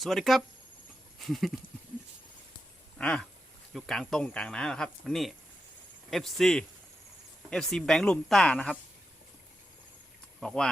สวัสดีครับ อะอยู่กลางตรงกลางน้ำนะครับวันนี้ FC FC แบงค์ลุมต้านะครับ บอกว่า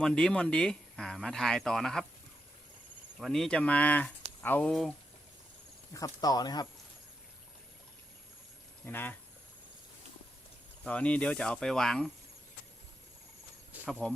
มอนดีมอนดี อ่า มาถ่ายต่อนะครับ วันนี้จะมาเอานะครับต่อนะครับนี่นะ ต่อนี้เดี๋ยวจะเอาไปวาง ครับผม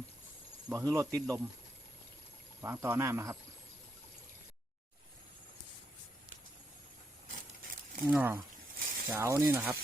บอกให้รถติดลมวางต่อหน้านะครับ อ๋อจะเอานี่นะครับ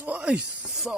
สวยสอ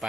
ไป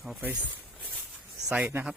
เอาไปใส่นะครับ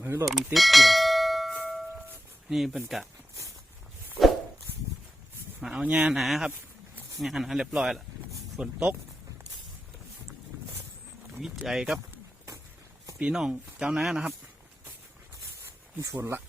มือรถมันติดอยู่นี่เป็นกะ มาเอาหญ้าหนาครับหญ้าหนาเรียบร้อยล้วฝนตก วิจัยครับ พี่น้องเจ้าน้านะครับมีฝนละ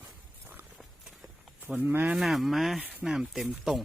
ฝนมาน้ำมาน้ำเต็มตรง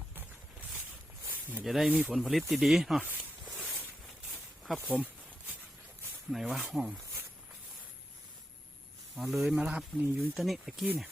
จะได้มีผลผลิตดีๆเนาะครับผม ไหนวะห้องเอาเลยมาแล้วครับนี่อยูนตัวนี้ตะกี้เนี่ย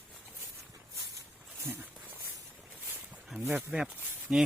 หันแวบแวบนี่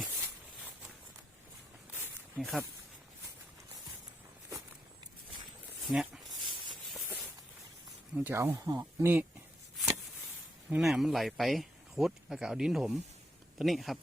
นี่ครับ เนี่ย มันจะเอาหอกนี่ข้างหน้ามันไหลไปคุดแล้วก็เอาดินถมตัวนี้ครับ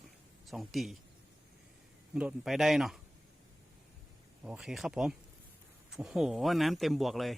สองตีโดดไปได้เนาะโอเคครับผม โอ้โห น้ำเต็มบวกเลย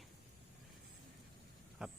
ครับ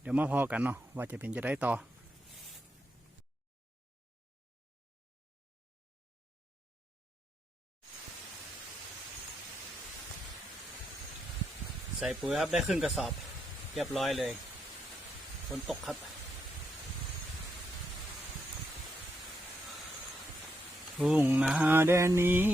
เดี๋ยวมาพอกันเนาะว่าจะเป็นจะได้ต่อใส่ปุ๋ยครับได้ครึ่งกระสอบ เรียบร้อยเลยฝนตกครับทุ่งนาแดนนี้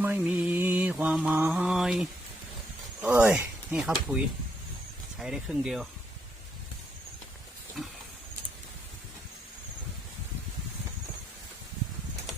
ไม่มีความหมายเอ้ย นี่ครับปุ๋ย ใช้ได้ครึ่งเดียว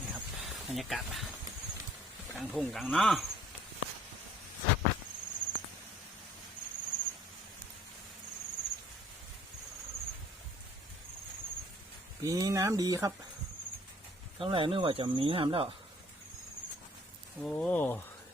นี่ครับบรรยากาศกลางทุ่งกลางนาะ ปีนี้น้ำดีครับตั้งแรกนึกว่าจะมีน้ำแล้ว โอ้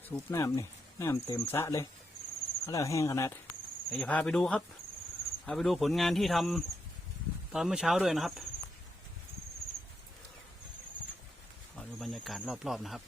สูบน้ำนี่ น้ำเต็มสะเลยแล้วแห้งขนาด เดี๋ยวจะพาไปดูครับ พาไปดูผลงานที่ทำตอนเมื่อเช้าด้วยนะครับขอดูบรรยากาศรอบๆนะครับ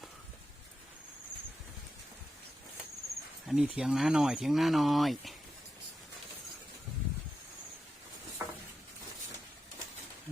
อันนี้เทียงน้าหน่อยเทียงน้าหน้อย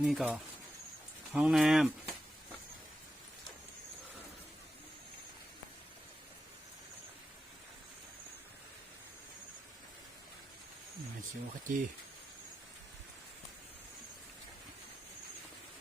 นี่ก็ห้องน้ำชิวขจี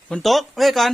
ฝนตกเว้ยก่อน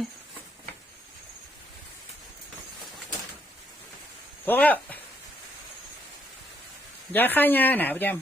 ตกแล้วยาฆ่ายาหนาประจำ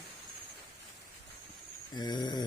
เอ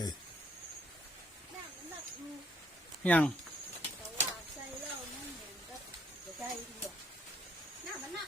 อ ยังแต่ว่าใจเรามันเหมือนกับจะใจเดียวน้ามันน่ะ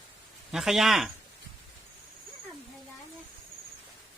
ยาฆ่ายาน้ามันให้ร้ายเนี่ย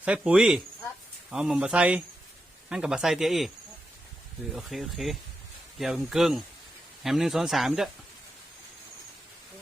ใส่ปุ๋ยครับเอามันบะใส่นั่นกับบะใส่เตี้ยอีเออโอเคโอเคเดี๋ยวเกิงแหมหนึ่งสองสามเด้อ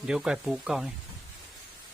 เดี๋ยวก่อยปลูกก่อนนี่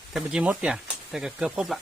แต่เป็นจีมดเนี่ยแต่ก็เกือบครบละ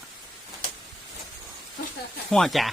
หัวจ่า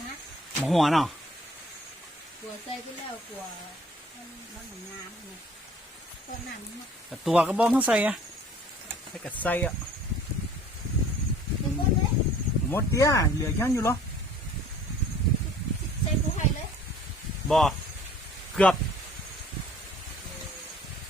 ฮะหมหัวเนาะก ลัวใจไปแล้วกลัวมันมันงามไงตอนนั้นมันแต่ตัวก็บ้องทั้งใส่อะใส่กับใส่อะเป็นคนเลยหมดเตี้ยเหลือยังอยู่เหรอใจผู้ให้เลยบ่เกือบ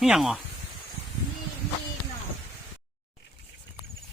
นี่ยังเหรอนี่นี่หน่อ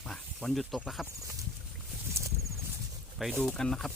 มาฝนหยุดตกแล้วครับ ไปดูกันนะครับ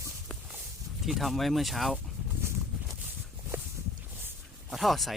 ที่ทำไว้เมื่อเช้า เอาท่อใส่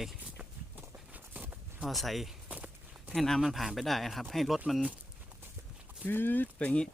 ท่อใส่ให้น้ำมันผ่านไปได้นะครับ ให้รถมันยืดไปอย่างนี้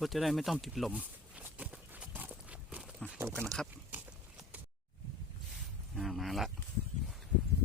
รถจะได้ไม่ต้องติดลมมาดูกันนะครับามาละ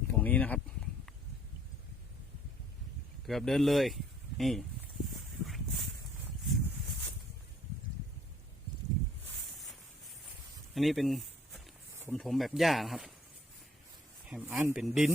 ตรงนี้นะครับ เกือบเดินเลย นี่อันนี้เป็นผมถมแบบหญ้านะครับ แฮมอันเป็นดิน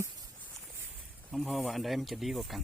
น้องพ่อว่าอันใดมันจะดีกว่ากัน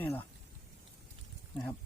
นี่เหรอนะครับ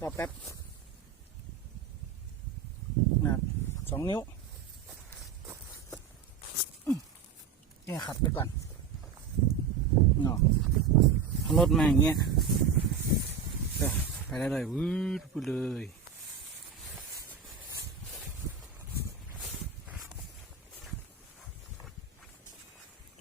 ก็แป๊บหนักสองนิ้วอืมแค่ขัดไปก่อนเนาะเอรถมาอย่างเงี้ย ไปได้เลยวืดไปเลย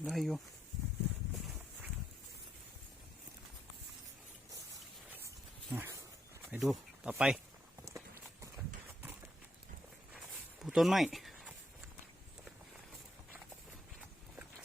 ได้อยู่ไปดูต่อไปปลูกต้นไม้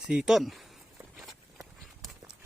สี่ต้น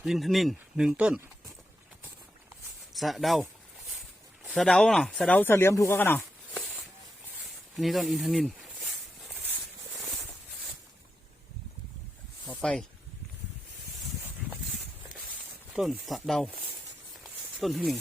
ลินทนินหนึ่งต้น สะเดา สะเดาเนาะสะเดาสะเหลียมถูกกันเนาะอันนี่ต้นอินทนินต่อไป ต้นสะเดา ต้นที่หนึ่ง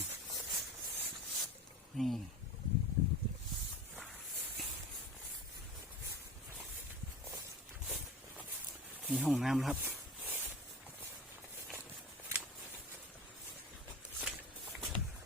นี่มีห้องน้ำครับ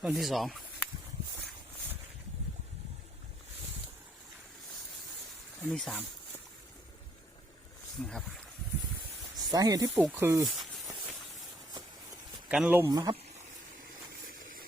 ต้นที่สอง ต้นที่สามนี่ครับ สาเหตุที่ปลูกคือกันลมนะครับ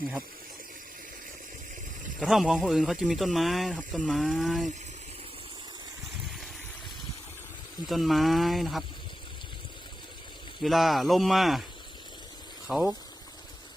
นี่ครับ กระท่อมของคนอื่นเขาจะมีต้นไม้นะครับ ต้นไม้ มีต้นไม้นะครับ เวลาลมมาเขา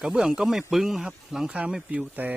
กระเบื้องก็ไม่ปึ้งนะครับ หลังคาไม่ปิวแต่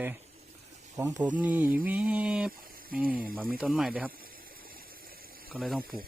ของผมนี่วิบนี่บ่มีต้นไม้เลยครับ ก็เลยต้องปลูก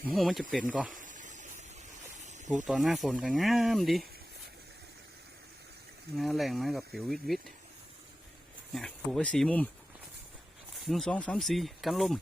โอ้โหมันจะเป็นก็ปลูกตอนหน้าฝนก็งามดีหน้าแรงไหมกับปิววิดวิดเนี่ยปลูกไว้สีมุมหนึ่งสองสามสี่กันลม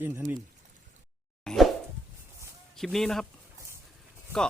อินทนินคลิปนี้นะครับ ก็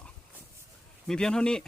มีเพียงเท่านี้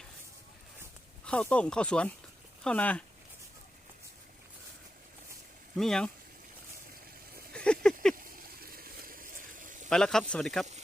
ข้าวต้มข้าวสวนข้าวนา มียัง ไปแล้วครับ สวัสดีครับ